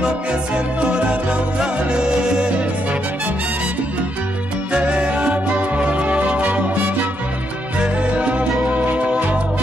lo que siento las raudales. Te amo, te amo,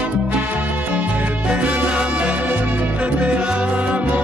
eternamente te amo.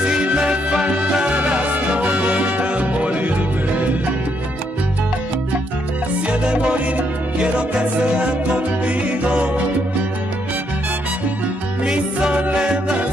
Si me faltaras no voy a morirme. Si he de morir, quiero que sea contigo. Mi soledad.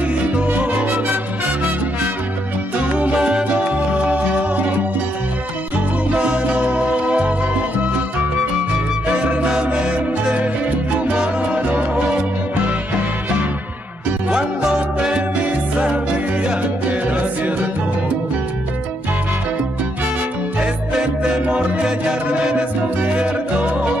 por qué hallarme descubierto.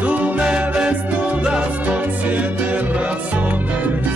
Tú me desnudas con siete razones.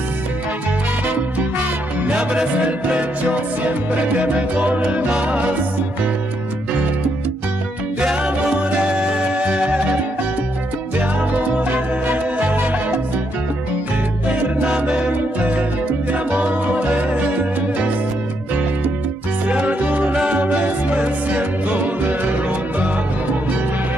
Me abres el pecho siempre que me colmas.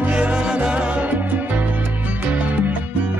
mañana,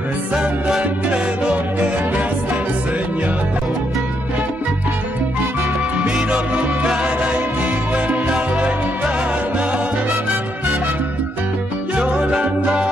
rezando el credo que me has enseñado. Miro tu cara y digo en la ventana, llorando.